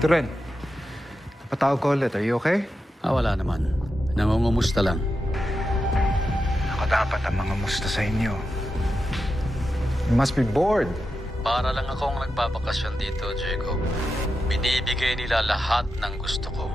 Ito rin. Napatawag ko ulit. Are you okay? Ah, wala naman. Nangungumusta lang. Ako dapat ang mga musta sa inyo. You must be bored. Para lang akong nagpapakasyon dito, Jacob. Binibigay nila lahat ng gusto ko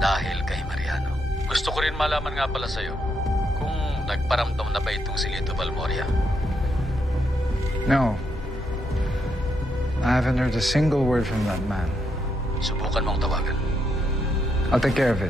dahil kay Mariano. Gusto ko rin malaman nga pala sa'yo kung nagparamdam na ba itong si Lito Balmoria. No. I haven't heard a single word from that man. Subukan mong tawagan. I'll take care of it.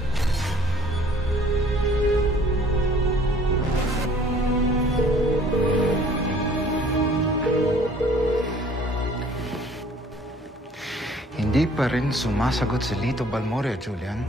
Hindi pa rin sumasagot si Lito Balmoria, Julian.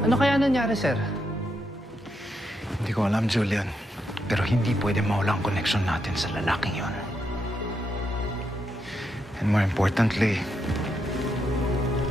Ano kaya nangyari, sir? Hindi ko alam, Julian. Pero hindi pwede mawala ang connection natin sa lalaking yon. And more importantly,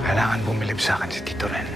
kailangan bumilib sa akin si Tito Ren.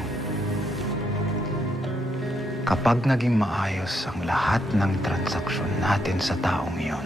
Kapag naging maayos ang lahat ng transaksyon natin sa taong iyon,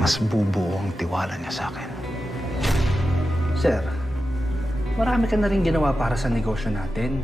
mas bubuo ang tiwala niya sa akin. Sir, marami ka na rin ginawa para sa negosyo natin.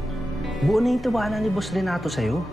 Buo na yung tiwala ni Boss Renato sa'yo.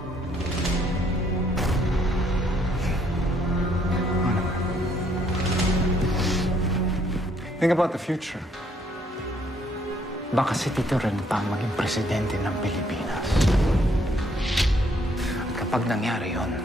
Ano? Think about the future. Baka si Tito Ren pa ang maging presidente ng Pilipinas. At kapag nangyari yon,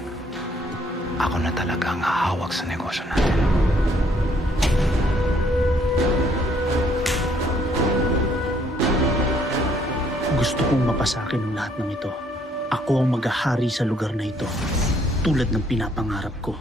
ako na talaga ang hahawak sa negosyo natin. Gusto kong mapasakin ang lahat ng ito. Ako ang maghahari sa lugar na ito. Tulad ng pinapangarap ko.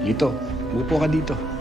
Lito, upo ka dito.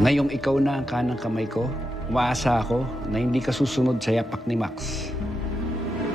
Ngayong ikaw na ang kanang kamay ko, umaasa ako na hindi ka susunod sa yapak ni Max.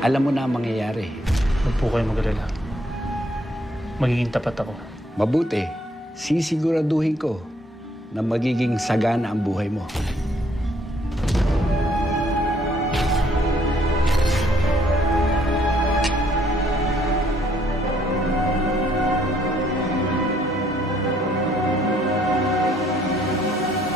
Alam mo na ang mangyayari. Huwag po kayo magalala. Magiging tapat ako. Mabuti, sisiguraduhin ko na magiging sagana ang buhay mo.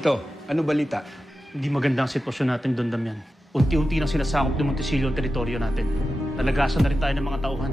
Lito, ano balita? Hindi maganda ang sitwasyon natin doon, Damian. Unti-unti nang sinasakop ni Montesilio ang teritoryo natin. Nalagasan na rin tayo ng mga tauhan.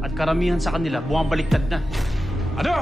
At karamihan sa kanila, bumabaliktad na. Ano?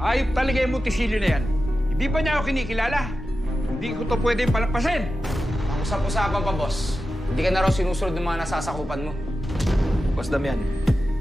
Ayop talaga yung Montesilio na yan. Hindi ba niya ako kinikilala? Hindi ko to pwedeng palampasin. Ang usap-usapan pa, boss. Hindi ka na raw sinusunod ng mga nasasakupan mo. Boss Damian,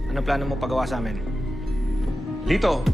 ano plano mo pagawa sa amin? Lito,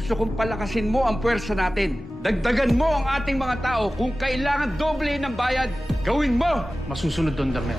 gusto kong palakasin mo ang puwersa natin. Dagdagan mo ang ating mga tao. Kung kailangan doble ng bayad, gawin mo! Masusunod, Don Darnel.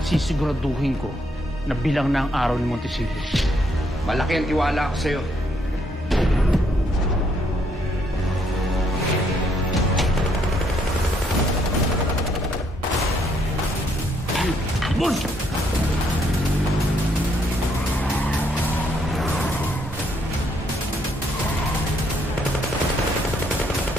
Sisiguraduhin ko na bilang na ang araw ni Montecillo. Malaki ang tiwala ko sa'yo. Monstro!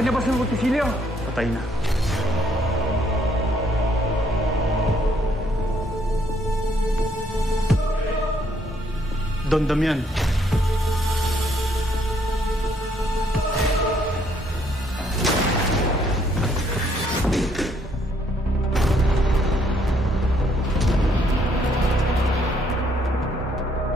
Patay na ba si Montesilio? Patay na. Don Damian.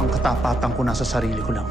Ang katapatan ko nasa sarili ko lang.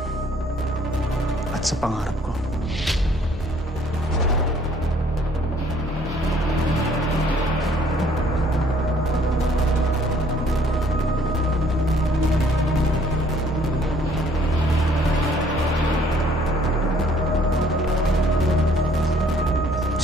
At sa pangarap ko.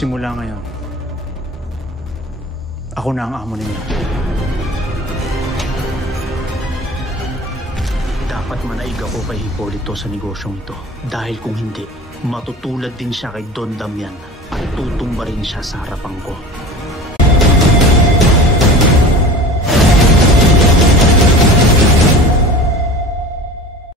Simula ngayon, ako na ang amo ninyo. Dapat manaig ako kay Hipolito sa negosyong ito. Dahil kung hindi, matutulad din siya kay Don Damian at tutumba rin siya sa harapan ko.